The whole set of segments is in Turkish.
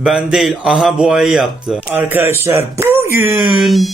Ben değil aha bu ayı yaptı. Arkadaşlar bugün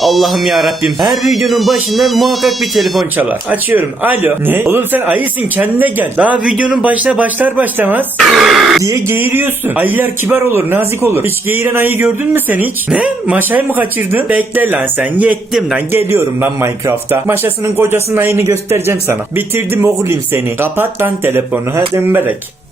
Allah'ım ya Rabbim. Her videonun başında muhakkak bir telefon çalar. Açıyorum. Alo. Ne? Oğlum sen ayısın kendine gel. Daha videonun başına başlar başlamaz diye geğiriyorsun. Ayılar kibar olur, nazik olur. Hiç geğiren ayı gördün mü sen hiç? Ne? Maşayı mı kaçırdın? Bekle lan sen. Yettim lan. Geliyorum lan Minecraft'a. Maşasının kocasının ayını göstereceğim sana. Bitirdim oğlum seni. Kapat lan telefonu. Ha dönberek.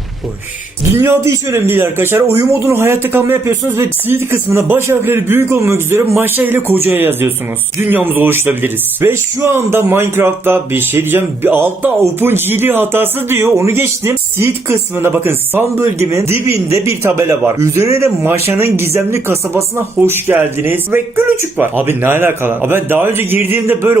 Hoş. Dünyada hiç önemli değil arkadaşlar. Oyun modunu hayatta kalma yapıyorsunuz ve seed kısmına baş harfleri büyük olmak üzere maşa ile kocaya yazıyorsunuz. Dünyamızı oluşturabiliriz. Ve şu anda Minecraft'ta bir şey diyeceğim. Altta OpenGL hatası diyor. Onu geçtim. Seed kısmına bakın san bölgemin dibinde bir tabela var. Üzerine de maşanın gizemli kasabasına hoş geldiniz. Ve gülücük var. Abi ne alakalı? Abi ben daha önce girdiğimde böyle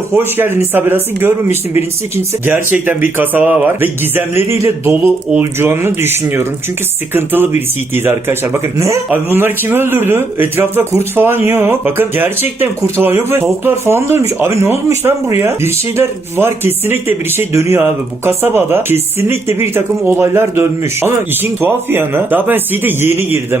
hoş geldiniz tabelası görmemiştim. Birincisi ikincisi gerçekten bir kasaba var. Ve gizemleriyle dolu olacağını düşünüyorum. Çünkü sıkıntılı bir CT'yiz arkadaşlar. Bakın ne? Abi bunlar kim öldürdü? Etrafta kurt falan yok. Bakın gerçekten kurt falan yok ve tavuklar falan da ölmüş. Abi ne olmuş lan buraya? Bir şeyler var kesinlikle bir şey dönüyor abi. Bu kasabada kesinlikle bir takım olaylar dönmüş. Ama işin tuhaf yanı daha ben seed'e yeni girdim.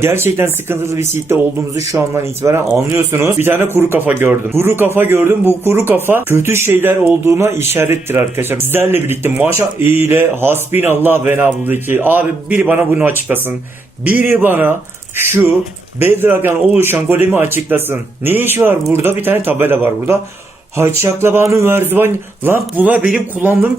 Gerçekten sıkıntılı bir seed'de olduğumuzu şu andan itibaren anlıyorsunuz. Bir tane kuru kafa gördüm. Kuru kafa gördüm. Bu kuru kafa kötü şeyler olduğuna işarettir arkadaşlar. Sizlerle birlikte maşa ile hasbinallah ve nabluki. Abi biri bana bunu açıklasın. Biri bana şu Bedrock'tan oluşan golemi açıklasın. Ne iş var burada? Bir tane tabela var burada. Haçaklabanın merdiven. Lan bunlar benim kullandığım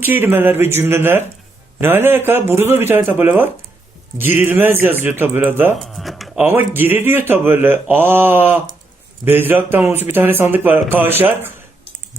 kelimeler ve cümleler. Ne alaka? Burada da bir tane tabela var. Girilmez yazıyor tabelada. Ama giriliyor tabela. Aa, Bedrock'tan oluşan bir tane sandık var. Arkadaşlar.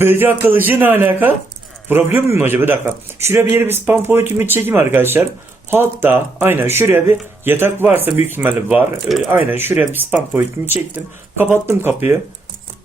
Bedrock kılıcı ne alaka? Vurabiliyor muyum acaba? Bir dakika. Şuraya bir yere bir spam pointimi çekeyim arkadaşlar. Hatta aynen şuraya bir yatak varsa büyük ihtimalle var. Ee, aynen şuraya bir spam pointimi çektim. Kapattım kapıyı.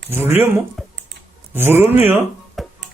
Vuruluyor mu? Vurulmuyor.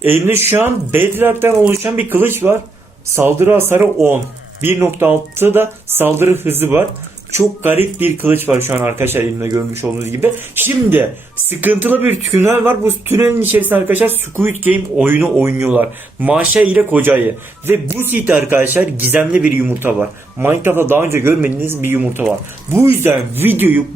Elimde şu an Bedrock'tan oluşan bir kılıç var. Saldırı hasarı 10. 1.6 da saldırı hızı var. Çok garip bir kılıç var şu an arkadaşlar elimde görmüş olduğunuz gibi. Şimdi sıkıntılı bir tünel var. Bu tünelin içerisinde arkadaşlar Squid Game oyunu oynuyorlar. Maşa ile kocayı. Ve bu site arkadaşlar gizemli bir yumurta var. Minecraft'ta daha önce görmediğiniz bir yumurta var. Bu yüzden videoyu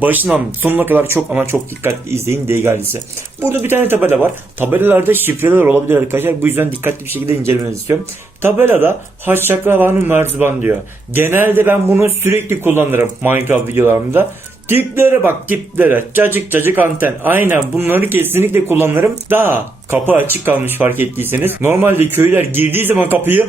başından sonuna kadar çok ama çok dikkatli izleyin değerlisi. Burada bir tane tabela var. Tabelalarda şifreler olabilir arkadaşlar. Bu yüzden dikkatli bir şekilde incelemenizi istiyorum. Tabelada Haşşaklavanın merziban diyor. Genelde ben bunu sürekli kullanırım Minecraft videolarımda. Tiplere bak tiplere. Cacık cacık anten. Aynen bunları kesinlikle kullanırım. Daha kapı açık kalmış fark ettiyseniz. Normalde köyler girdiği zaman kapıyı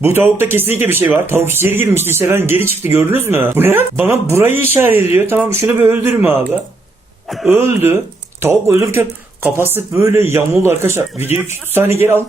bu tavukta kesinlikle bir şey var. Tavuk içeri girmişti içeriden geri çıktı gördünüz mü? Bu ne? Bana burayı işaret ediyor. Tamam şunu bir öldürme abi. Öldü. Tavuk ölürken kafası böyle yamuldu arkadaşlar. Videoyu 3 saniye geri al.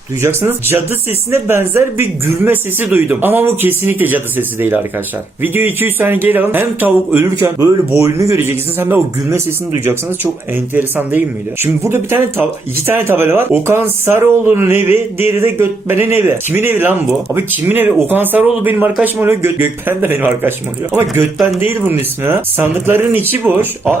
Duyacaksınız. Cadı sesine benzer bir gülme sesi duydum. Ama bu kesinlikle cadı sesi değil arkadaşlar. Videoyu 200 saniye geri alın. Hem tavuk ölürken böyle boynunu göreceksiniz hem de o gülme sesini duyacaksınız. Çok enteresan değil miydi? Şimdi burada bir tane iki tane tabela var. Okan Sarıoğlu'nun evi, diğeri de Gökben'in evi. Kimin evi lan bu? Abi kimin evi? Okan Sarıoğlu benim arkadaşım oluyor. Gö Gökben de benim arkadaşım oluyor. Ama Gökben değil bunun ismi. Sandıkların içi boş. Aa,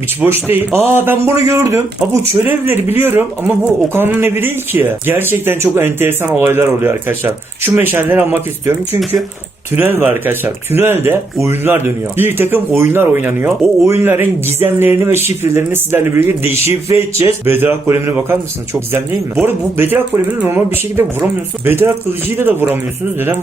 içi boş değil. Aa ben bunu gördüm. Aa bu çöl evleri biliyorum ama bu Okan'ın evi değil ki. Gerçekten çok enteresan olaylar oluyor arkadaşlar. Şu meşaleleri almak istiyorum çünkü tünel var arkadaşlar. Tünelde oyunlar dönüyor. Bir takım oyunlar oynanıyor. O oyunların gizemlerini ve şifrelerini sizlerle birlikte deşifre edeceğiz. Bedrock golemine bakar mısınız? Çok gizem değil mi? Bu arada bu Bedrock golemini normal bir şekilde vuramıyorsunuz. Bedrock kılıcıyla da vuramıyorsunuz. Neden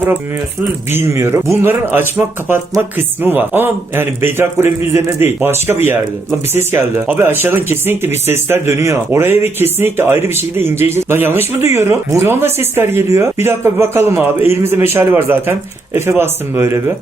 vuramıyorsunuz bilmiyorum. Bunların açma kapatma kısmı var. Ama yani Bedrock goleminin üzerine değil. Başka bir yerde. Lan bir ses geldi. Abi aşağıdan kesinlikle bir sesler dönüyor. Oraya ve kesinlikle ayrı bir şekilde inceleyeceğiz. Lan yanlış mı duyuyorum? Buradan da sesler geliyor. Bir dakika bir bakalım abi. Elimizde meşale var zaten. Efe bastım böyle bir.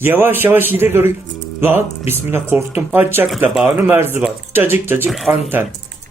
Yavaş yavaş ileri doğru. Lan bismillah korktum. Açacakla bağını merzivan. Cacık cacık anten.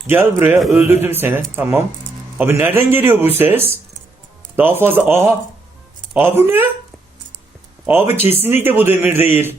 Gel buraya öldürdüm seni. Tamam. Abi nereden geliyor bu ses? Daha fazla. Aha. Abi bu ne? Abi kesinlikle bu demir değil.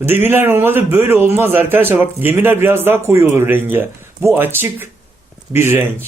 Demirler normalde böyle olmaz arkadaşlar. Bak demirler biraz daha koyu olur rengi. Bu açık bir renk.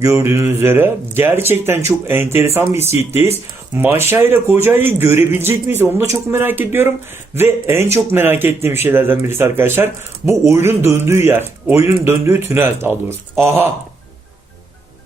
Gördüğünüz üzere gerçekten çok enteresan bir seed'deyiz. Maşa ile Koca'yı görebilecek miyiz? Onu da çok merak ediyorum. Ve en çok merak ettiğim şeylerden birisi arkadaşlar. Bu oyunun döndüğü yer. Oyunun döndüğü tünel daha doğrusu. Aha.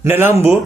Ne lan bu?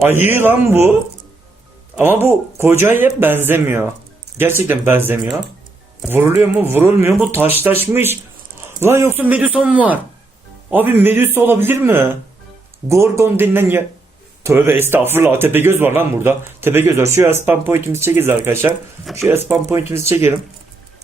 Ayı lan bu. Ama bu Koca'ya benzemiyor. Gerçekten benzemiyor. Vuruluyor mu? Vurulmuyor mu? Taşlaşmış. Lan yoksa Medusa mı var? Abi Medusa olabilir mi? Gorgon denilen ya... Tövbe estağfurullah Tepegöz var lan burada. Tepegöz var. Şuraya spam pointimizi çekeriz arkadaşlar. Şuraya spam pointimizi çekelim.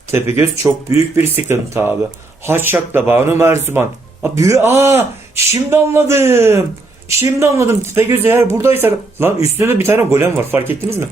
Tepegöz çok büyük bir sıkıntı abi. Haçşakla Banu Merzuman. Aa, büyü Aa, şimdi anladım. Şimdi anladım. Tepegöz eğer buradaysa... Lan üstünde de bir tane golem var fark ettiniz mi?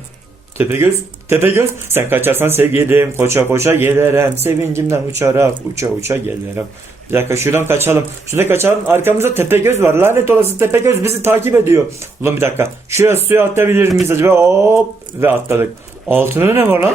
Tepegöz, Tepegöz sen kaçarsan sevgilim koşa koşa gelirim sevincimden uçarak uça uça gelirim. Bir dakika şuradan kaçalım. Şurada kaçalım. Arkamızda Tepegöz var. Lanet olası Tepegöz bizi takip ediyor. Ulan bir dakika. Şuraya suya atlayabilir miyiz acaba? Hop ve atladık. Altında ne var lan?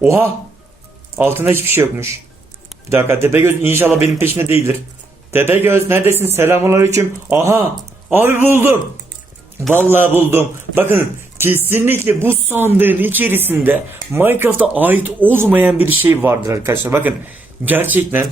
Oha! Altında hiçbir şey yokmuş. Bir dakika Tepegöz inşallah benim peşimde değildir. Tepegöz neredesin? Selamünaleyküm. Aha! Abi buldum. Vallahi buldum. Bakın kesinlikle bu sandığın içerisinde Minecraft'a ait olmayan bir şey vardır arkadaşlar. Bakın gerçekten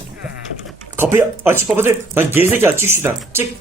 kapıyı açıp kapatıyor. Lan gerizekalı çık şuradan. Çık.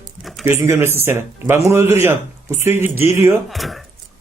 Gözüm görmesin seni. Ben bunu öldüreceğim. Bu sürekli geliyor.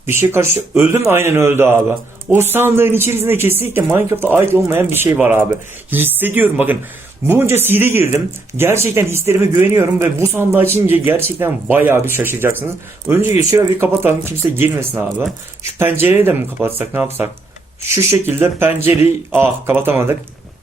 Bir şey karşı öldü mü? Aynen öldü abi. O sandığın içerisinde kesinlikle Minecraft'a ait olmayan bir şey var abi. Hissediyorum bakın. Bunca seed'e girdim. Gerçekten hislerime güveniyorum ve bu sandığı açınca gerçekten bayağı bir şaşıracaksınız. Önce şuraya bir kapatalım kimse girmesin abi. Şu pencereyi de mi kapatsak ne yapsak? Şu şekilde pencereyi ah kapatamadık.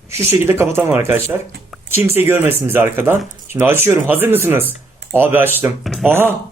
Şu şekilde kapatalım arkadaşlar. Kimse görmesin bizi arkadan. Şimdi açıyorum. Hazır mısınız? Abi açtım. Aha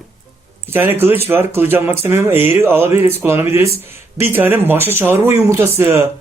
bir tane kılıç var. Kılıç almak istemiyorum. Eğri alabiliriz, kullanabiliriz. Bir tane maşa çağırma yumurtası.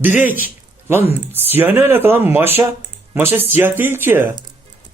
Bilek. Lan siyah ne alaka lan? Maşa. Maşa siyah değil ki.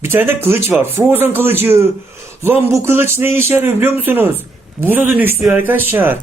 Bir tane de kılıç var. Frozen kılıcı. Lan bu kılıç ne işe yarıyor biliyor musunuz? Buza dönüştürüyor arkadaşlar.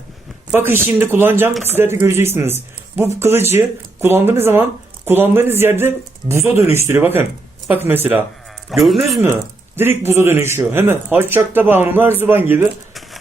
Bakın şimdi kullanacağım. Sizler de göreceksiniz. Bu kılıcı kullandığınız zaman kullandığınız yerde buza dönüştürüyor. Bakın. Bak mesela. Gördünüz mü? Direkt buza dönüşüyor. Hemen haççakta bağımlı merzuban gibi.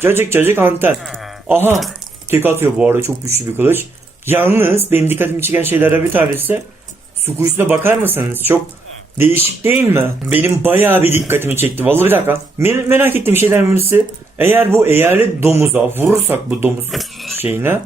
Cacık cacık anten. Aha. Tek atıyor bu arada çok güçlü bir kılıç. Yalnız benim dikkatimi çeken şeylerden bir tanesi su kuyusuna bakar mısınız? Çok değişik değil mi? Benim bayağı bir dikkatimi çekti. Vallahi bir dakika. Men- merak ettiğim şeylerden birisi. Eğer bu eyalet domuza vurursak bu domuz şeyine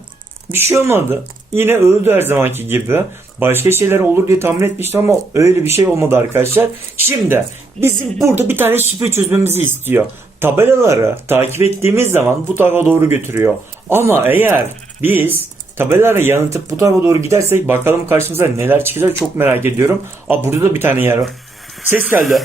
bir şey olmadı. Yine öldü her zamanki gibi. Başka şeyler olur diye tahmin etmiştim ama öyle bir şey olmadı arkadaşlar. Şimdi bizim burada bir tane şifre çözmemizi istiyor. Tabelaları takip ettiğimiz zaman bu tarafa doğru götürüyor. Ama eğer biz tabelaları yanıltıp bu tarafa doğru gidersek bakalım karşımıza neler çıkacak çok merak ediyorum. Aa burada da bir tane yer var. Ses geldi.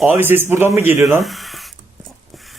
Abi ses buradan mı geliyor lan?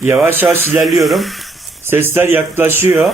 Yavaş yavaş ilerliyorum. Sesler yaklaşıyor.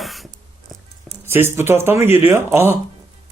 Ses bu taraftan mı geliyor? Aha.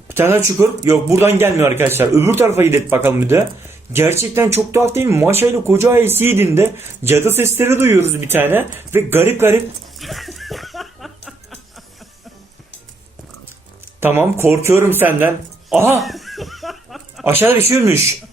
Bir tane çukur. Yok buradan gelmiyor arkadaşlar. Öbür tarafa gidelim bakalım bir de. Gerçekten çok tuhaf değil mi? Maşa ile koca ay seedinde cadı sesleri duyuyoruz bir tane. Ve garip garip. Tamam korkuyorum senden. Aha. Aşağıda bir şey ölmüş.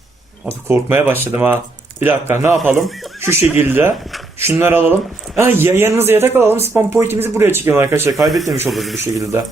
Abi korkmaya başladım ha. Bir dakika ne yapalım? Şu şekilde. Şunları alalım. Ha, ya, yanınıza yatak alalım. Spam pointimizi buraya çekelim arkadaşlar. Kaybetmemiş oluruz bu şekilde.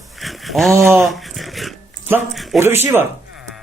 Aa. Lan orada bir şey var.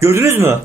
Gördünüz mü?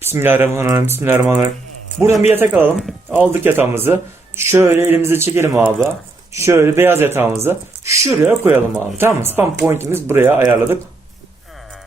Bismillahirrahmanirrahim. Bismillahirrahmanirrahim. Buradan bir yatak alalım. Aldık yatağımızı. Şöyle elimize çekelim abi. Şöyle beyaz yatağımızı şuraya koyalım abi. Tamam mı? Spam pointimiz buraya ayarladık.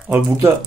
Abi burada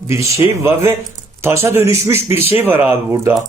bir şey var ve taşa dönüşmüş bir şey var abi burada.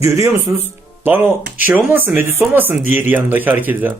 Görüyor musunuz? Lan o şey olmasın Medusa olmasın diğeri yanındaki hareket.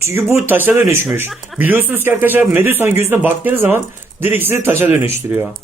Çünkü bu taşa dönüşmüş. Biliyorsunuz ki arkadaşlar Medusa'nın gözüne baktığınız zaman direkt sizi taşa dönüştürüyor.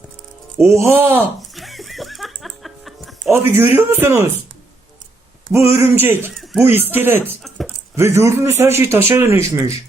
Oha! Abi görüyor musunuz? Bu örümcek, bu iskelet ve gördüğünüz her şey taşa dönüşmüş.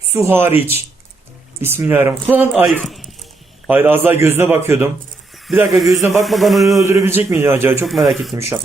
Su hariç. Bismillahirrahmanirrahim. Lan ay. Hayır az daha gözüne bakıyordum. Bir dakika gözüne bakmadan onu öldürebilecek miyim acaba? Çok merak ettim şu an.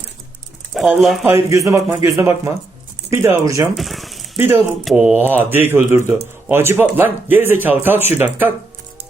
Allah hayır gözüne bakma gözüne bakma. Bir daha vuracağım. Bir daha vur. Oha direkt öldürdü. Acaba lan gerizekalı kalk şuradan kalk.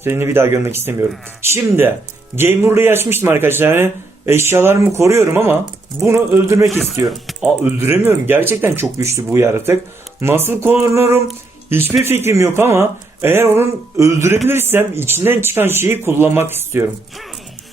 Seni bir daha görmek istemiyorum. Şimdi Gamer'lığı açmıştım arkadaşlar. Yani eşyalarımı koruyorum ama bunu öldürmek istiyorum. Aa öldüremiyorum. Gerçekten çok güçlü bu yaratık. Nasıl korunurum? Hiçbir fikrim yok ama eğer onun öldürebilirsem içinden çıkan şeyi kullanmak istiyorum.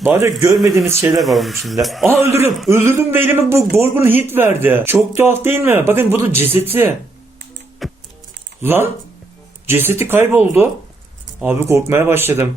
Bazen görmediğiniz şeyler var onun içinde. Aha öldürdüm. Öldürdüm ve elime bu Gorgon hit verdi. Çok tuhaf değil mi? Bakın bu da cesedi. Lan. Cesedi kayboldu. Abi korkmaya başladım.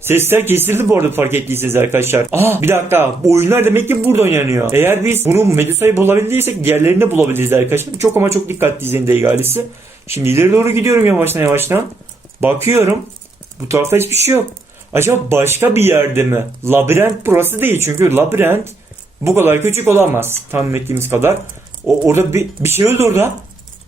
Sesler kesildi bu arada fark ettiyseniz arkadaşlar. Aa bir dakika bu oyunlar demek ki burada oynanıyor. Eğer biz bunu Medusa'yı bulabildiysek diğerlerini de bulabiliriz arkadaşlar. Çok ama çok dikkatli izleyin Deygalisi. Şimdi ileri doğru gidiyorum yavaştan yavaştan. Bakıyorum. Bu tarafta hiçbir şey yok. Acaba başka bir yerde mi? Labirent burası değil çünkü labirent bu kadar küçük olamaz. Tahmin ettiğimiz kadar. O, orada bir, bir şey öldü orada.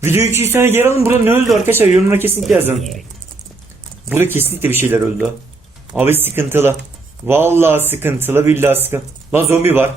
Video 200 tane yer alın. Burada ne öldü arkadaşlar? Yorumlara kesinlikle yazın. Burada kesinlikle bir şeyler öldü. Abi sıkıntılı. Vallahi sıkıntılı billahi sıkıntılı. Lan zombi var.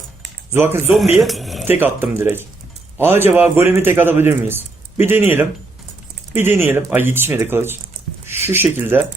Bakın zombiyi tek attım direkt. Acaba golemi tek atabilir miyiz? Bir deneyelim. Bir deneyelim. Ay yetişmedi kılıç. Şu şekilde.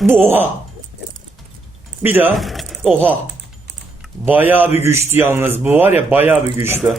Bu oha. Bir daha. Oha. Bayağı bir güçlü yalnız. Bu var ya bayağı bir güçlü.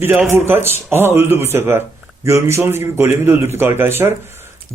Bir daha vur kaç. Aha öldü bu sefer. Görmüş olduğunuz gibi golemi de öldürdük arkadaşlar.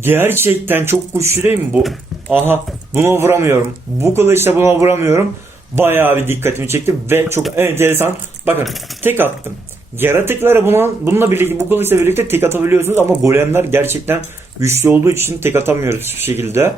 Gerçekten çok güçlü değil mi bu? Aha buna vuramıyorum. Bu kılıçla buna vuramıyorum. Bayağı bir dikkatimi çekti ve çok enteresan. Bakın tek attım. Yaratıklara buna, bununla birlikte bu kılıçla birlikte tek atabiliyorsunuz ama golemler gerçekten güçlü olduğu için tek atamıyoruz hiçbir şekilde.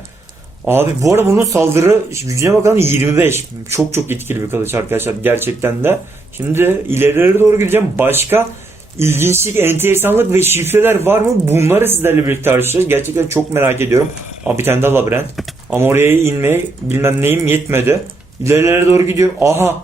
Abi bu arada bunun saldırı gücüne bakalım 25. Çok çok etkili bir kılıç arkadaşlar gerçekten de. Şimdi ilerilere doğru gideceğim. Başka ilginçlik, enteresanlık ve şifreler var mı? Bunları sizlerle birlikte tartışacağız. Gerçekten çok merak ediyorum. Abi bir tane daha labirent. Ama oraya inmeye bilmem neyim yetmedi. İlerilere doğru gidiyorum. Aha!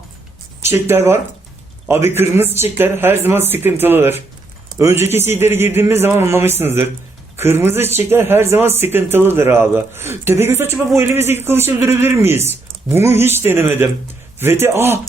Çiçekler var. Abi kırmızı çiçekler her zaman sıkıntılıdır. Önceki seedlere girdiğimiz zaman anlamışsınızdır. Kırmızı çiçekler her zaman sıkıntılıdır abi. Tepegöz acaba bu elimizdeki kılıçla öldürebilir miyiz? Bunu hiç denemedim. Ve de ah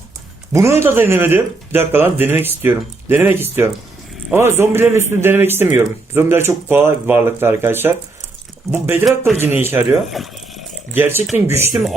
bunu da denemedim. Bir dakika lan denemek istiyorum. Denemek istiyorum. Ama zombilerin üstünde denemek istemiyorum. Zombiler çok kolay varlıklar arkadaşlar. Bu bedrak kılıcı ne işe yarıyor? Gerçekten güçlü mü?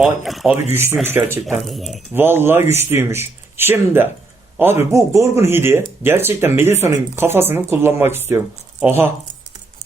Abi güçlüymüş gerçekten. Vallahi güçlüymüş. Şimdi abi bu Gorgon Hidi gerçekten Medusa'nın kafasını kullanmak istiyorum. Oha.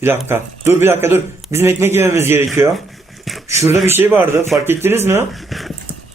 Bir dakika. Dur bir dakika dur. Bizim ekmek yememiz gerekiyor. Şurada bir şey vardı. Fark ettiniz mi?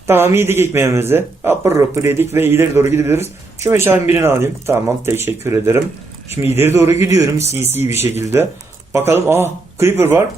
Tamam yedik ekmeğimizi. Apır rapır yedik ve ileri doğru gidebiliriz. Şu meşalenin birini alayım. Tamam teşekkür ederim. Şimdi ileri doğru gidiyorum sinsi bir şekilde. Bakalım ah Creeper var.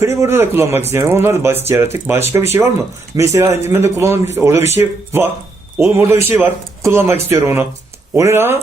Creeper'da da kullanmak istemiyorum. Onlar da basit yaratık. Başka bir şey var mı? Mesela Enderman'de kullanabiliriz. Orada bir şey var. Oğlum orada bir şey var. Kullanmak istiyorum onu. O ne lan?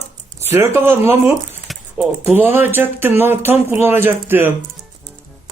Kapalı mı lan bu? Kullanacaktım lan. Tam kullanacaktım.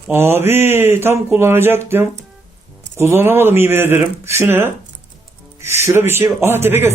Abi tam kullanacaktım. Kullanamadım yemin ederim. Şu ne? Şurada bir şey var. Aha Tepegöz.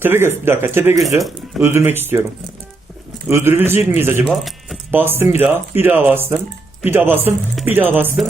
Tepegöz. Bir dakika Tepegöz'ü öldürmek istiyorum. Öldürebilecek miyiz acaba? Bastım bir daha. Bir daha bastım. Bir daha bastım. Bir daha bastım.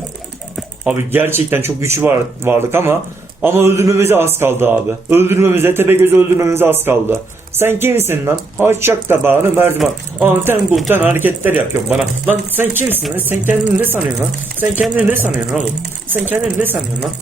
Abi gerçekten çok güçlü var, varlık ama ama öldürmemize az kaldı abi. Öldürmemize, Tepegöz'ü öldürmemize az kaldı. Sen kimsin lan? Haçak tabağını merdiven. Anten kulten hareketler yapıyorsun bana. Lan sen kimsin lan? Sen kendini ne sanıyorsun lan? Sen kendini ne sanıyorsun oğlum? Sen kendini ne sanıyorsun lan?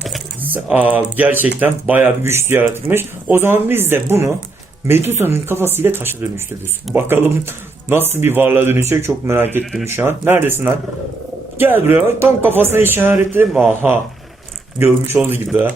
Aa, gerçekten bayağı bir güçlü yaratıkmış. O zaman biz de bunu Medusa'nın kafasıyla taşa dönüştürürüz. Bakalım nasıl bir varlığa dönüşecek çok merak ettim şu an. Neredesin lan? Gel buraya tam kafasına işaretledim. Aha. Görmüş olduğu gibi.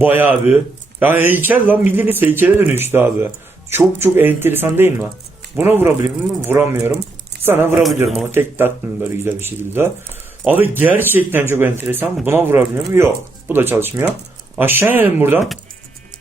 Bayağı bir. Yani heykel lan bildiğiniz heykele dönüştü abi. Çok çok enteresan değil mi? Buna vurabiliyor muyum? Vuramıyorum. Sana vurabiliyorum ama tek tattım böyle güzel bir şekilde. Abi gerçekten çok enteresan. Buna vurabiliyor muyum? Yok. Bu da çalışmıyor. Aşağı inelim buradan.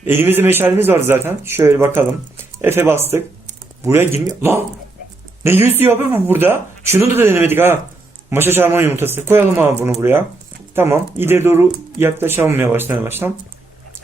Elimizde meşalemiz var zaten. Şöyle bakalım. Efe bastık. Buraya girmiyor. Lan! Ne yüzüyor abi bu burada? Şunu da denemedik ha. Maşa çarman yumurtası. Koyalım abi bunu buraya. Tamam. İleri doğru yaklaşalım yavaştan yavaştan.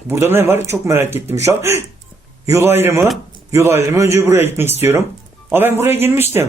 Burada ne var? Çok merak ettim şu an. Yol ayrımı. Yol ayrımı. Önce buraya gitmek istiyorum. Aa ben buraya girmiştim.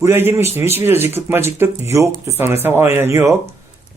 Buraya girmiştim. Hiçbir acıklık macıklık yoktu sanırsam. Aynen yok.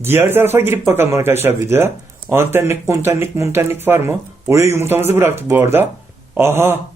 Diğer tarafa girip bakalım arkadaşlar bir de. Antenlik, montenlik, montenlik var mı? Oraya yumurtamızı bıraktık bu arada. Aha.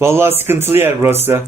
Vallahi sıkıntılı yer burası.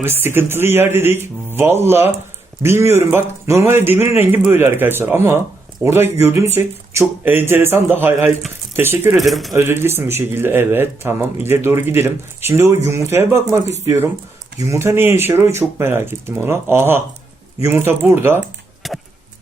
Abi sıkıntılı yer dedik. Valla bilmiyorum bak normalde demirin rengi böyle arkadaşlar ama orada gördüğünüz şey çok enteresan da hayır hayır teşekkür ederim ödebilirsin bu şekilde evet tamam ileri doğru gidelim. Şimdi o yumurtaya bakmak istiyorum. Yumurta neye işe yarıyor çok merak ettim ona. Aha yumurta burada.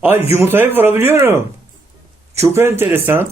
Ay yumurtaya vurabiliyorum. Çok enteresan.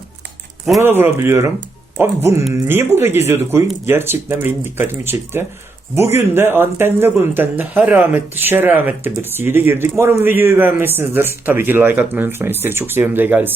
Buna da vurabiliyorum. Abi bu niye burada geziyordu koyun? Gerçekten benim dikkatimi çekti. Bugün de antenle buntenle her rahmetli şer rahmetli bir sihirde girdik. Umarım videoyu beğenmişsinizdir. Tabii ki like atmayı unutmayın. Sizleri çok seviyorum diye geldi.